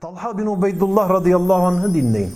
Talha bin Ubeydullah radıyallahu anh'ı dinleyin.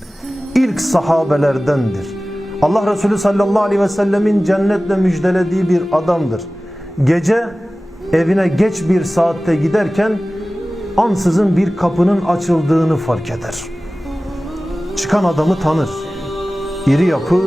İlk sahabelerdendir. Allah Resulü sallallahu aleyhi ve sellemin cennetle müjdelediği bir adamdır. Gece evine geç bir saatte giderken ansızın bir kapının açıldığını fark eder. Çıkan adamı tanır. İri yapı,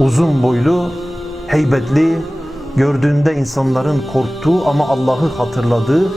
uzun boylu, heybetli, gördüğünde insanların korktuğu ama Allah'ı hatırladığı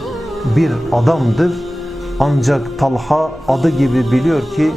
bir adamdır. Ancak Talha adı gibi biliyor ki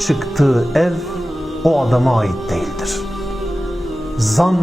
çıktığı ev o adama ait değildir. Zan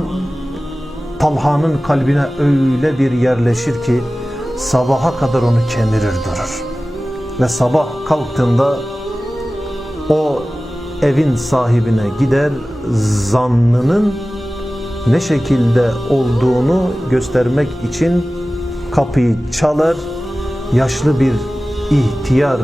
Talha'nın kalbine öyle bir yerleşir ki sabaha kadar onu kemirir durur. Ve sabah kalktığında o evin sahibine gider zannının ne şekilde olduğunu göstermek için kapıyı çalar. Yaşlı bir ihtiyar